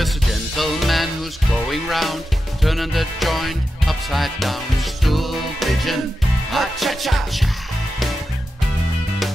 There's a gentleman who's going round, turning the joint upside down. Stool pigeon, ha cha cha cha.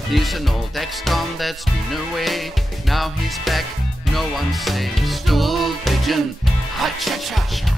He's an old ex-con that's been away. Now he's back, no one says. Stool pigeon, ha cha cha cha.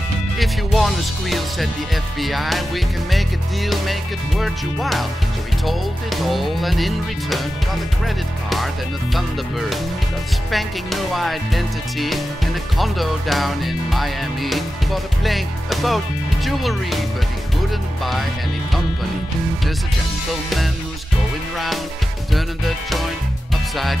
If you wanna squeal, said the FBI, we can make a deal, make it worth your while. So he told it all and in return got a credit card and a Thunderbird. Spanking new identity and a condo down in Miami. Bought a plane, a boat, jewelry, but he couldn't buy any company. There's a gentleman who's going round, turning the joint upside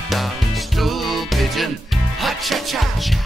down. Stool pigeon, ha cha cha cha.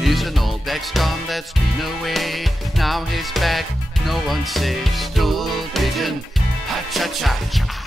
He's an old ex-con that's been away. Now he's back, no one saves. Stool pigeon, ha cha cha cha.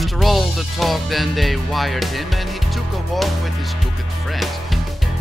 After all the talk, then they wired him, and he took a walk with his crooked friends.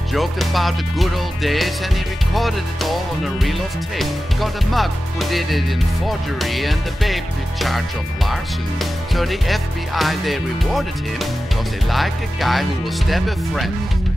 Joked about the good old days, and he recorded it all on a reel of tape. Got a mug who did it in forgery, and the babe in charge of larceny. So the FBI they rewarded him, cause they like a guy who will stab a friend.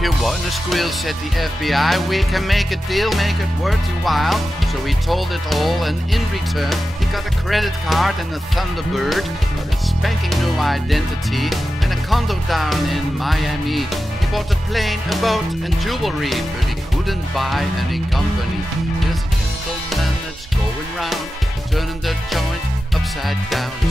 If you want to squeal, said the FBI, we can make a deal, make it worth your while. So he told it all, and in return, he got a credit card and a Thunderbird, got a spanking new identity, and a condo down in Miami. He bought a plane, a boat, and jewelry, but he couldn't buy any company. There's a gentleman that's going round, turning the joint upside down.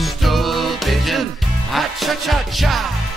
Stool pigeon, ha cha cha cha.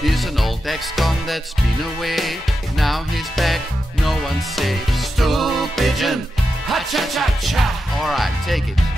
He's an old ex-con that's been away. Now he's back, no one safe. Stool pigeon, ha cha cha cha. All right, take it.